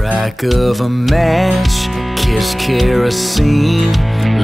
Strike of a match, kiss kerosene,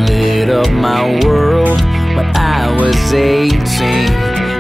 lit up my world when I was 18.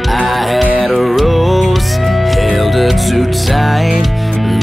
I had a rose, held her too tight,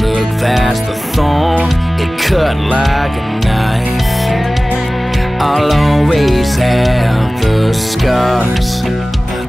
looked past the thorn, it cut like a knife. I'll always have the scars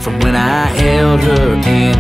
from when I held her in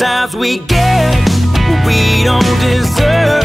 Sometimes we get what we don't deserve,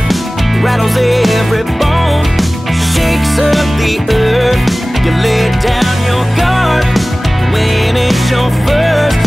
rattles every bone, shakes up the earth. You lay down your guard when it's your first.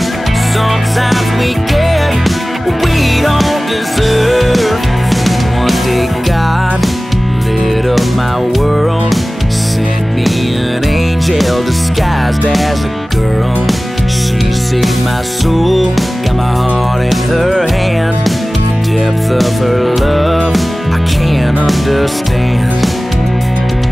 Sometimes we get what we don't deserve. One day God lit up my world, sent me an angel disguised as a girl. She my soul, got my heart in her hand. The depth of her love, I can't understand.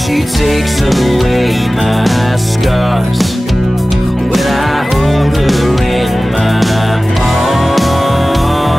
She takes away my scars when I hold her in my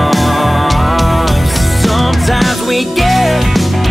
arms. Sometimes we get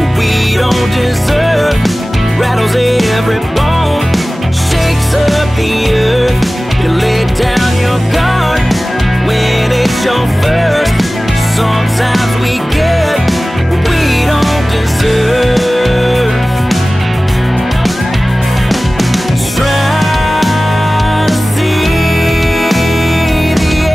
what we don't deserve, rattles every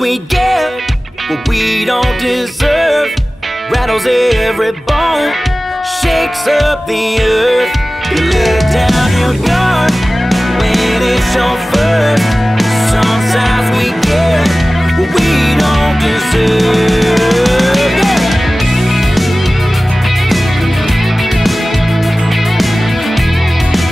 we get what we don't deserve, rattles every bone, shakes up the earth.